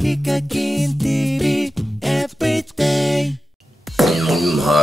ヒカキン TV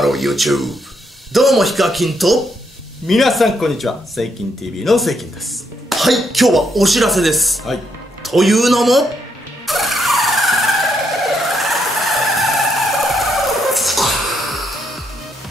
ロー YouTube どうもヒカキンと。皆さんこんにちは。セイキン TV のセイキンです。はい今日はお知らせです。はい。というのも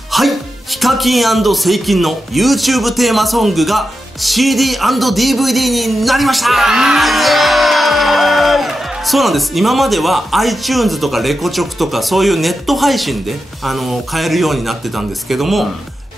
はいヒカキンセイキンの YouTube テーマソングが CD&DVD になりましたそうなんです。今までは iTunes とかレコチョクとかそういうネット配信で、あの買えるようになってたんですけども、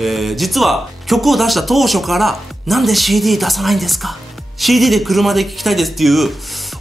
えー実は曲を出した当初からなんで CD 出さないんですか？CD で車で聴きたいですっていう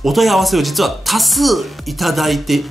お問い合わせを実は多数いただいて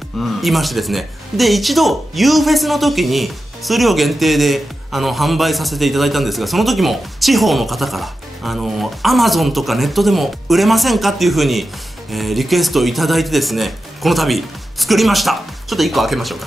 いましてですね、で一度 U フェスの時に数量限定であの販売させていただいたんですがその時も地方の方からあの Amazon とかネットでも売れませんかっていう風に、えーリクエストをいただいてですねこの度作りました。ちょっと1個開けましょうか。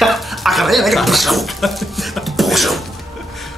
開かないじゃないかボシショ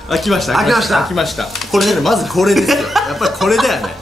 開きました開きました。開きました。これねまずこれですよ。やっぱりこれだよね。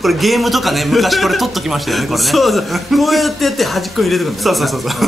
これゲームとかね昔これ取っときましたよねこれね。そうそう。こうやってやって端っこに入れてくんだよそうそうそうそう。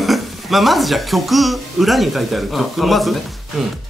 まあまずじゃあ曲裏に書いてある曲のあまずね。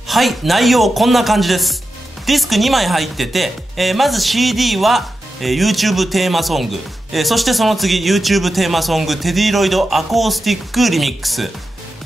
はい内容こんな感じですディスク2枚入ってて、えーまず CD は、えー YouTube テーマソング、えーそしてその次 YouTube テーマソング TeddyLoid アコースティックリミックス。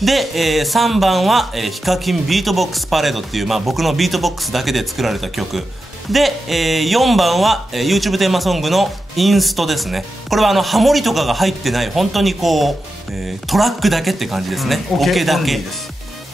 で、え3番は、えーヒカキンビートボックスパレードっていう、まあ、僕のビートボックスだけで作られた曲。で、え4番は、えー YouTube テーマソングのインストですね。これはあのハモリとかが入ってない本当にこう、えートラックだけって感じですね、うんオケだけ。です。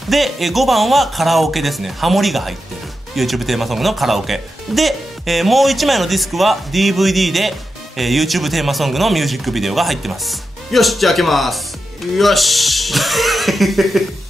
でえー5番はカラオケですね。ハモリが入ってる YouTube テーマソングのカラオケ。で、えーもう1枚のディスクは DVD で、えー YouTube テーマソングのミュージックビデオが入ってます。よしじゃあ開けます。よし。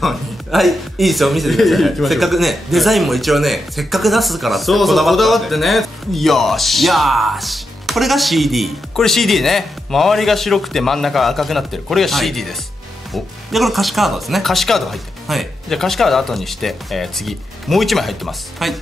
はいいいですよ見せてください。せっかくねデザインも一応ねせっかく出すからってそうそうこだわってね。ねよし。よーし。これが CD これ CD ね。周りが白くて真ん中が赤くなってる。これがはい。CD です、お。でこれ歌詞カードですね。歌詞カードが入ってる。はい。じゃあ歌詞カード後にして、えー次もう1枚入ってます。はい。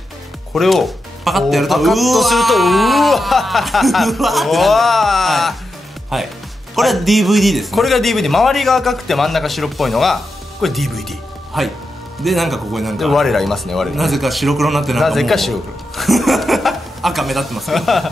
これをパカッてやるとパカッとするとうわうわー。ってなる。うわはい。これは DVD ですね。これが DVD 周りが赤くて真ん中白っぽいのがこれ DVD はい。でなんかここになんかで我らいますね我らなぜか白黒になってなんかなもうぜか白黒。赤目立ってますけど は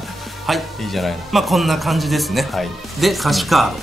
い。いいじゃない。のまあこんな感じですね、はい。で歌詞カード、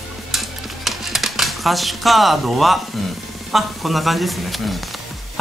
歌詞カードは、あこんな感じですね、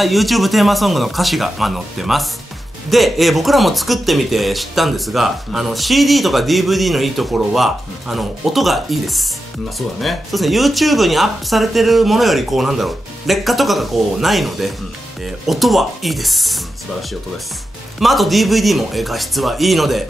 はい YouTube テーマソングの歌詞が、まあ、載ってます。で、えー僕らも作ってみて知ったんですが、あの CD とか DVD のいいところは、あの音がいいです。まあそうだね。そうですね。YouTube にアップされてるものよりこうなんだろう劣化とかがこうないので、えー音はいいです、素晴らしい音です。まあ、あと DVD もえー画質はいいので、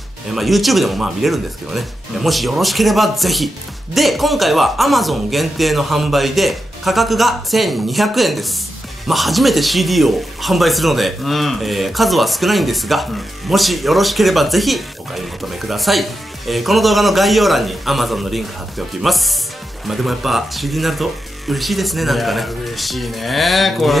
えーまあ、YouTube でもまあ見れるんですけどね、えーもしよろしければぜひ。で今回は Amazon 限定の販売で価格が1200円ですまあ初めて CD を販売するので、えー数は少ないんですが、もしよろしければぜひお買い求めください、えーこの動画の概要欄に Amazon のリンク貼っておきます。まあでもやっぱ CD になると嬉しいですねなんかね。嬉しいねこれ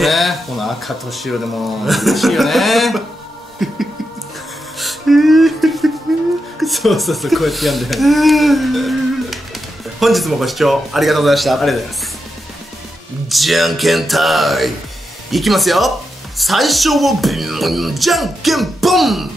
ね。この赤と白でも嬉しいよね。そうそうそうこうやってやんだよね。本日もご視聴ありがとうございました。ありがとうございます。じゃんけんタイムいきますよ。最初はビンじゃんけんポン。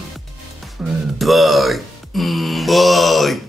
バイ。うんバイ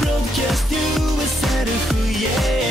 Broadcast yourself yeah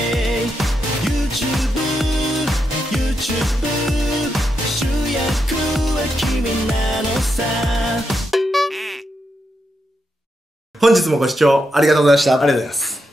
本日もご視聴ありがとうございました。ありがとうございます。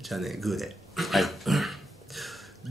じゃあねグーで。はい。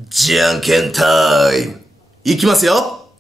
じゃんけんタイム。いきますよ。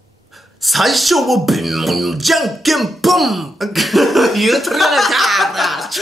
最初はビンじゃんけんポン 言うとかなか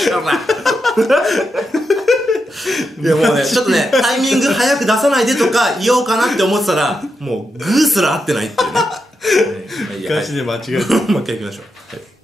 いやもうね、ちょっとね、タイミング早く出さないでとか言おうかなって思ってたら、もうグーすら合ってないっていうね。ガチで間違えたもう一回行きましょう。はい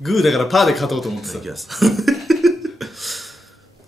グーだからパーで勝とうと思ってたいきます。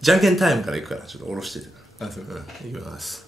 じゃんけんタイムから行くから、ちょっと下ろしてて。あそううん、いきます。